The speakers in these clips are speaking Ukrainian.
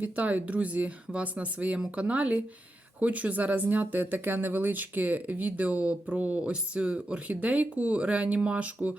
Вітаю, друзі, вас на своєму каналі. Хочу зараз зняти таке невеличке відео про ось цю орхідейку реанімашку,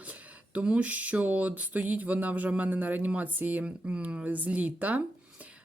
тому що стоїть вона вже в мене на реанімації з літа.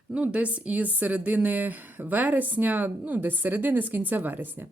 Ну, десь із середини вересня, ну, десь з середини з кінця вересня.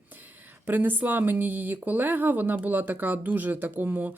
Принесла мені її колега, вона була така дуже в такому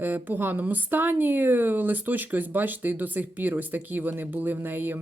е, поганому стані. Листочки, ось бачите, і до цих пір ось такі вони були в неї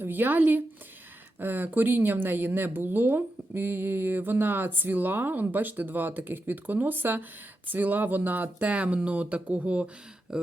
в'ялі. Е, Коріння в неї не було, і вона цвіла. Он, бачите, два таких квітконоса. Цвіла вона темно такого е,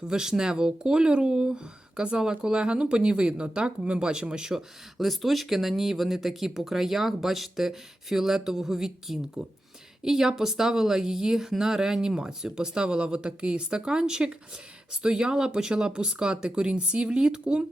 вишневого кольору, казала колега. Ну, по ній видно, так? Ми бачимо, що листочки на ній вони такі по краях, бачите, фіолетового відтінку. І я поставила її на реанімацію. Поставила в отакий стаканчик, стояла, почала пускати корінці влітку.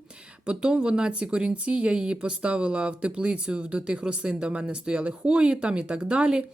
Потім вона ці корінці, я її поставила в теплицю до тих рослин, де в мене стояли хої там і так далі.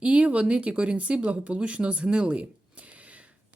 І вони, ті корінці, благополучно згнили.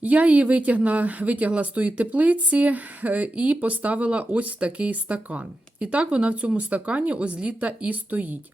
Я її витягла, витягла з тої теплиці е, і поставила ось в такий стакан. І так вона в цьому стакані ось літа і стоїть.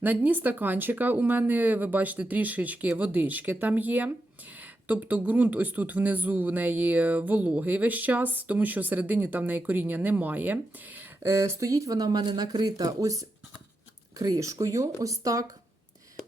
На дні стаканчика у мене, ви бачите, трішечки водички там є. Тобто ґрунт ось тут внизу в неї вологий весь час, тому що всередині там в неї коріння немає. Е, Стоїть вона в мене накрита ось кришкою, ось так.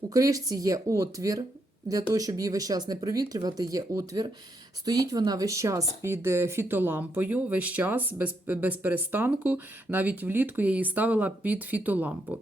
У кришці є отвір, для того, щоб її весь час не провітрювати, є отвір. Стоїть вона весь час під е, фітолампою, весь час, без, без перестанку. Навіть влітку я її ставила під фітолампу.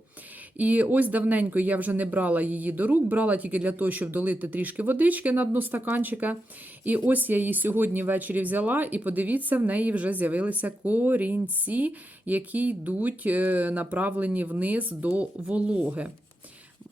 І ось давненько я вже не брала її до рук, брала тільки для того, щоб долити трішки водички на дно стаканчика. І ось я її сьогодні ввечері взяла, і подивіться, в неї вже з'явилися корінці, які йдуть е, направлені вниз до вологи.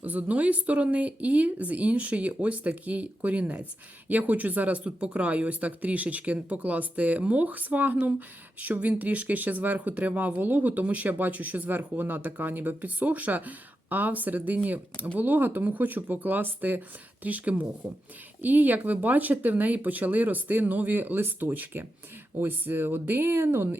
З одної сторони, і з іншої ось такий корінець. Я хочу зараз тут по краю ось так трішечки покласти мох з вагном, щоб він трішки ще зверху тримав вологу, тому що я бачу, що зверху вона така ніби підсохша, а всередині волога, тому хочу покласти трішки моху. І, як ви бачите, в неї почали рости нові листочки. Ось один, он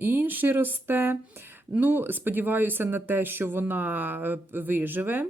інший росте. Ну, Сподіваюся на те, що вона е, виживе,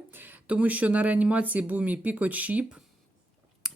тому що на реанімації був мій пікочіп.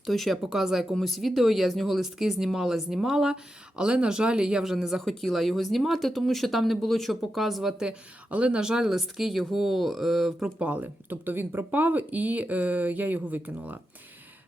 Той, що я показую якомусь відео, я з нього листки знімала, знімала. Але, на жаль, я вже не захотіла його знімати, тому що там не було чого показувати. Але, на жаль, листки його е, пропали. Тобто він пропав і е, я його викинула.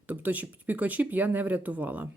Тобто, пікочіп я не врятувала.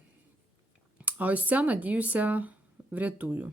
А ось ця, надіюся, врятую.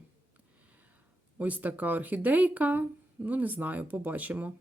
Ось така орхідейка. Ну, не знаю, побачимо.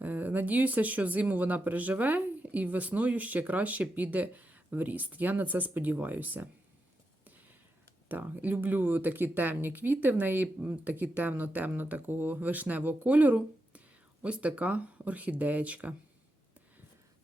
Е, Надіюся, що зиму вона переживе і весною ще краще піде в ріст. Я на це сподіваюся. Так, Люблю такі темні квіти, в неї такі темно-темно такого вишневого кольору. Ось така орхідеєчка.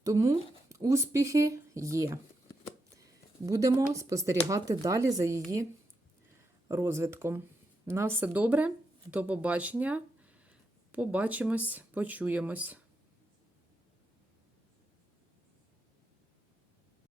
Тому успіхи є. Будемо спостерігати далі за її розвитком. На все добре, до побачення. Побачимось, почуємось.